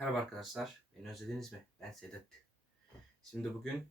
Merhaba arkadaşlar, beni özlediniz mi? Ben Sedat. Şimdi bugün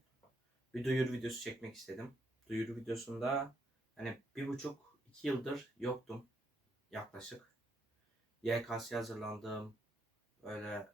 bir duyuru videosu çekmek istedim. Duyuru videosunda hani bir buçuk, iki yıldır yoktum yaklaşık. YKS hazırlandım, böyle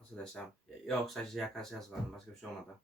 nasıl desem, yok sadece YKS hazırlandım, başka bir şey olmadı.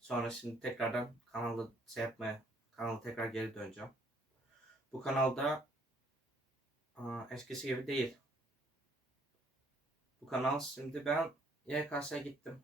Sonra şimdi tekrardan kanalı şey yapmaya, kanalı tekrar geri döneceğim. Bu kanalda eskisi gibi değil. Bu kanal şimdi ben YKS'e gittim.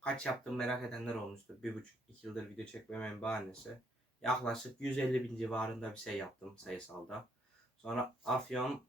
Kaç yaptım merak edenler olmuştur. Bir buçuk iki yıldır video çekmememin bahanesi. Yaklaşık 150 bin civarında bir şey yaptım sayısalda. Sonra Afyon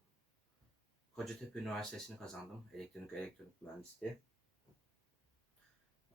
Kocatepe Üniversitesi'ni kazandım. Elektronik elektronik mühendisliği.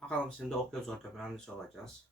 Bakalım şimdi okuyoruz orta mühendis olacağız.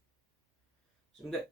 Şimdi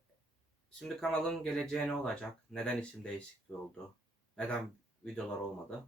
şimdi kanalın geleceği ne olacak? Neden isim değişikliği oldu? Neden videolar olmadı?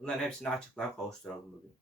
Bunların hepsini açıklığa kavuşturalım bugün.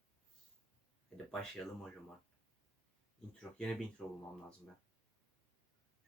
Hadi başlayalım o zaman. Intro. Yeni bir intro bulmam lazım ben.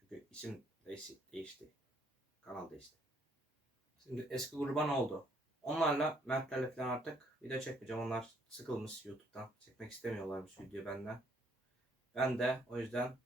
Çünkü isim değişti. Kanal değişti. Şimdi eski gruba oldu? Onlarla, Mertlerle falan artık video çekmeyeceğim. Onlar sıkılmış YouTube'dan. Çekmek istemiyorlarmış video benden. Ben de o yüzden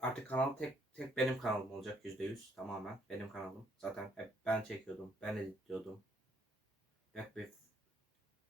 artık kanal tek tek benim kanalım olacak %100 tamamen benim kanalım. Zaten hep ben çekiyordum, ben editliyordum. Pek bir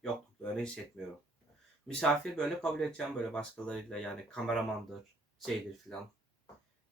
yokluk öyle hissetmiyorum. Misafir böyle kabul edeceğim böyle başkalarıyla yani kameramandır, şeydir filan.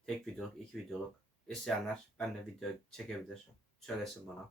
Tek videoluk, iki videoluk. İsteyenler benimle video çekebilir. Söylesin bana.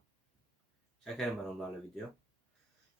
Çekerim ben onlarla video.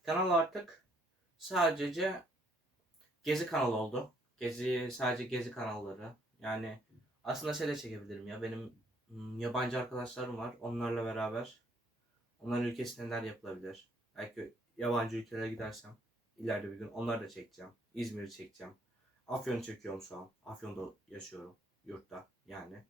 Kanal artık sadece gezi kanalı oldu. Gezi sadece gezi kanalları. Yani aslında şey de çekebilirim ya. Benim hmm, yabancı arkadaşlarım var. Onlarla beraber onların ülkesinde neler yapılabilir. Belki yabancı ülkelere gidersem ileride bir gün onları da çekeceğim. İzmir'i çekeceğim. Afyon'u çekiyorum şu an. Afyon'da yaşıyorum. Yurtta yani.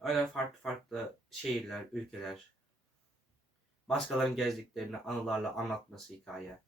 Öyle farklı farklı şehirler, ülkeler. Başkalarının gezdiklerini anılarla anlatması hikaye.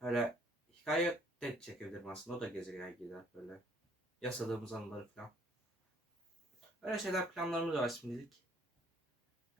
Öyle hikaye de çekebilirim aslında. O da gezegen gider böyle. Yaşadığımız anıları falan. Öyle şeyler planlarımız var şimdilik.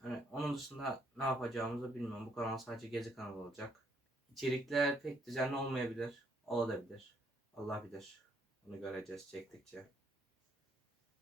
Hani onun dışında ne yapacağımızı bilmiyorum. Bu kanal sadece gezi kanalı olacak. İçerikler pek düzenli olmayabilir. Olabilir. Allah bilir. Bunu göreceğiz çektikçe.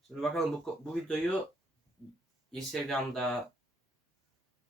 Şimdi bakalım bu, bu videoyu Instagram'da,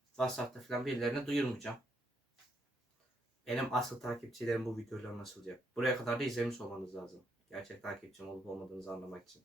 WhatsApp'ta falan birilerine duyurmayacağım. Benim asıl takipçilerim bu videoları nasıl olacak? Buraya kadar da izlemiş olmanız lazım. Gerçek takipçim olup olmadığınızı anlamak için.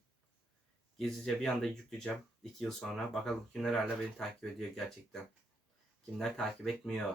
Gizlice bir anda yükleyeceğim. iki yıl sonra. Bakalım kimler hala beni takip ediyor gerçekten. Kimler takip etmiyor.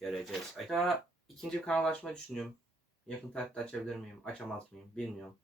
Göreceğiz. Hatta ikinci kanal düşünüyorum. Yakın tarihte açabilir miyim? Açamaz mıyım? Bilmiyorum.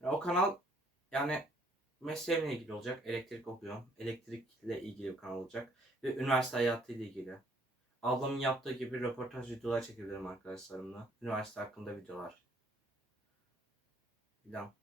Yani o kanal yani mesleğimle ilgili olacak. Elektrik okuyorum. Elektrikle ilgili bir kanal olacak. Ve üniversite hayatıyla ilgili. Ablamın yaptığı gibi röportaj videolar çekebilirim arkadaşlarımla. Üniversite hakkında videolar. Filan.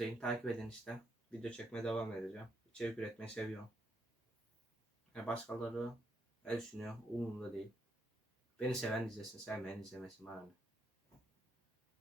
İzleyin, takip edin işte. Video çekmeye devam edeceğim. İçerik üretmeyi seviyorum. Yani başkaları ne düşünüyor? Umurumda değil. Beni seven izlesin, sevmeyen izlemesin bana ne.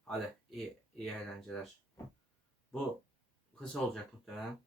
Hadi iyi, iyi eğlenceler. Bu kısa olacak muhtemelen.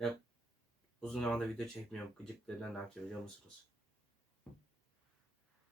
Ve uzun zamanda video çekmiyorum. Gıcıklığından ne yapacağım biliyor musunuz?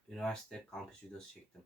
Üniversite kampüs videosu çektim.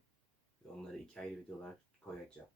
Ve onları iki ayrı videolar koyacağım.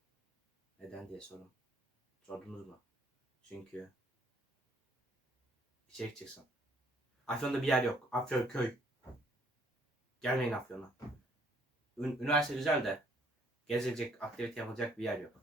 Neden diye sorun. Sordunuz mu? Çünkü içerik çıksın. Afyon'da bir yer yok. Afyon köy. Gelmeyin Afyon'a. Ün- üniversite güzel de gezilecek, aktivite yapılacak bir yer yok.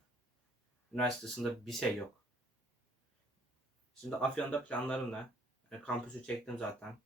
Üniversite dışında bir şey yok. Şimdi Afyon'da planlarım ne? Yani kampüsü çektim zaten.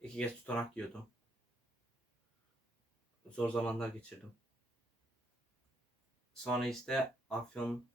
İki kez tutanak yiyordum. Zor zamanlar geçirdim. Sonra işte Afyon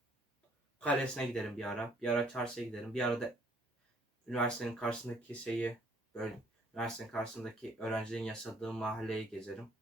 kalesine giderim bir ara. Bir ara çarşıya giderim. Bir ara da üniversitenin karşısındaki şeyi böyle üniversitenin karşısındaki öğrencilerin yaşadığı mahalleyi gezerim.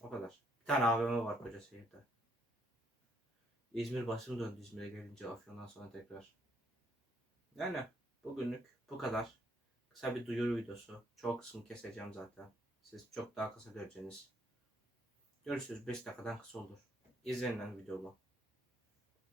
O kadar. Bir tane AVM var koca şehirde. İzmir başım döndü İzmir'e gelince Afyon'dan sonra tekrar. Yani bugünlük bu kadar. Kısa bir duyuru videosu. Çok kısmı keseceğim zaten. Siz çok daha kısa göreceğiniz. Görüşürüz. 5 dakikadan kısa olur. İzleyin lan videomu.